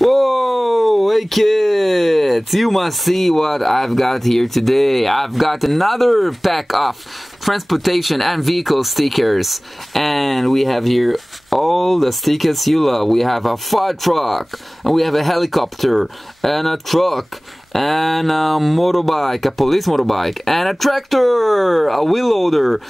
Whoa, hey kids, you must see what I've got here today. I've got another pack of transportation and vehicle stickers. And we have here all the stickers you love. We have a fire truck, and we have a helicopter, and a truck, and a motorbike, a police motorbike, and a tractor, a wheel loader,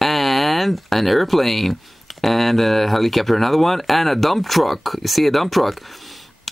and an airplane, and a helicopter, another one, and a dump truck. You see a dump truck?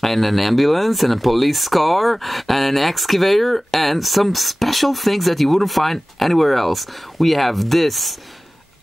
And an ambulance and a police car and an excavator and some special things that you wouldn't find anywhere else. We have this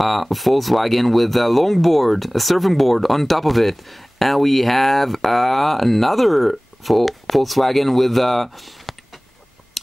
uh, Volkswagen with a longboard, a surfing board on top of it, and we have uh, another Volkswagen with a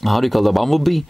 how do you call the bumblebee?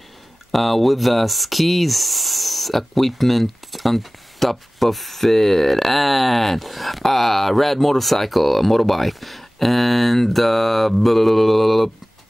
Uh, with the skis equipment on top of it. And a red motorcycle, a motorbike and uh,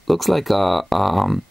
looks like a um,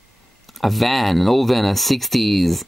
a van, an old van, a '60s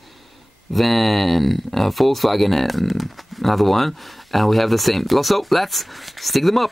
van, a Volkswagen, and another one, and we have the same. So let's stick them up.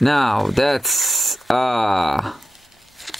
Now that's uh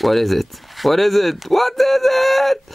what is it? What is it? What is it?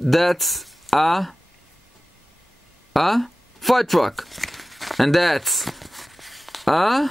That's a a fire truck, and that's a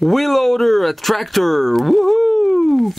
wheel loader, a tractor, woohoo!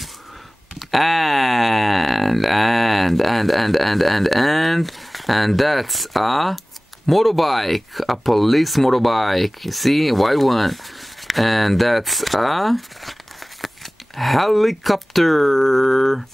And and and and and and and and that's a motorbike, a police motorbike. You see, white one, and that's a helicopter,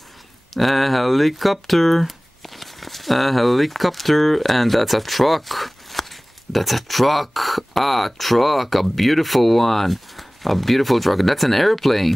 a helicopter, a helicopter, and that's a truck. That's a truck, a truck, a beautiful one. A beautiful truck. That's an airplane.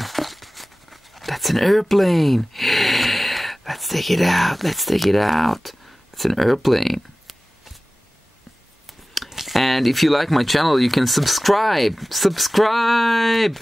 That's an airplane. Let's take it out. Let's take it out. It's an airplane. And if you like my channel, you can subscribe. Subscribe!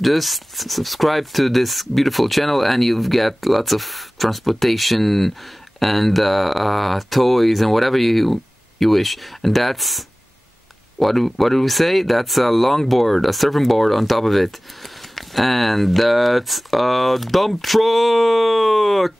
Just subscribe to this beautiful channel and you'll get lots of transportation and uh, uh, toys and whatever you you wish. And that's what do, what do we say? That's a longboard, a surfing board on top of it. And that's a dump truck.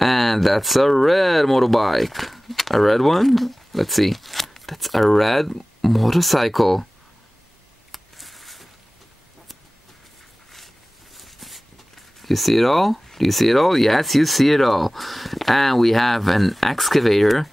And that's a red motorbike. A red one? Let's see. That's a red motorcycle. You see it all? Do you see it all? Yes, you see it all. And we have an excavator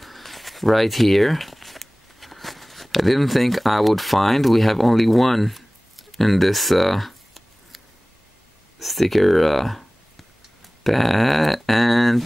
right here. I didn't think I would find. We have only one in this uh, sticker uh, pad, and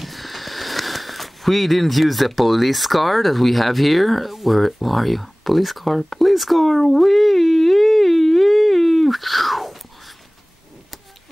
we didn't use the police car that we have here. Where, where are you? Police car, police car, wee!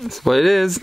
That's what it is.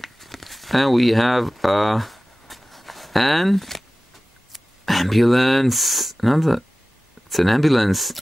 And we have uh, an ambulance. Another, it's an ambulance.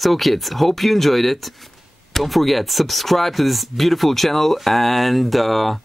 So kids, hope you enjoyed it. Don't forget, subscribe to this beautiful channel and uh,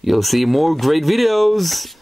you'll see more great videos.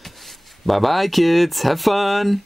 Bye bye kids, have fun.